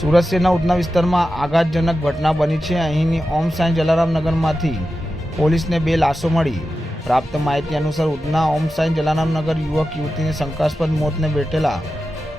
સુરત શહેરના ઉધના વિસ્તારમાં આઘાતજનક ઘટના બની છે. અહીંની ઓમ સાંઈ જલારામ નગરમાંથી પોલીસને બે લાશો મળી. પ્રાપ્ત માહિતી અનુસાર ઉધના ઓમ સાંઈ જલારામ નગર યુવક યુવતીની શંકાસ્પદ મોતને બેઠેલા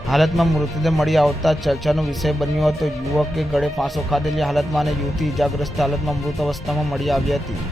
હાલતમાં મૃતદેહ મળી આવતા ચર્ચાનો વિષય બન્યો હતો. યુવકે ગળે ફાંસો ખાધેલી હાલતમાં અને યુવતી ઇજાગ્રસ્ત હાલતમાં મૃત અવસ્થામાં મળી આવી હતી.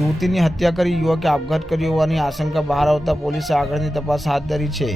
યુવતીની હત્યા કરી યુવકે આપઘાત કર્યો હોવાની આશંકા બહાર આવતા પોલીસે આગળની તપાસ હાથ ધરી છે.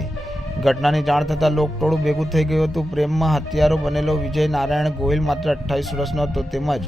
ઘટનાની જાણ થતાં લોકટોળું ભેગું થઈ ગયું હતું. પ્રેમમાં હત્યારો બનેલો વિજય નારાયણ ગોહિલ માત્ર અઠ્ઠાવીસ વર્ષનો હતો. તેમજ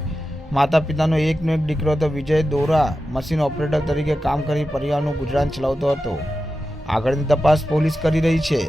માતા પિતાનો એકનો એક દીકરો હતો. વિજય દોરા મશીન ઓપરેટર તરીકે કામ કરી પરિવારનું ગુજરાન ચલાવતો હતો. આગળની તપાસ પોલીસ કરી રહી છે.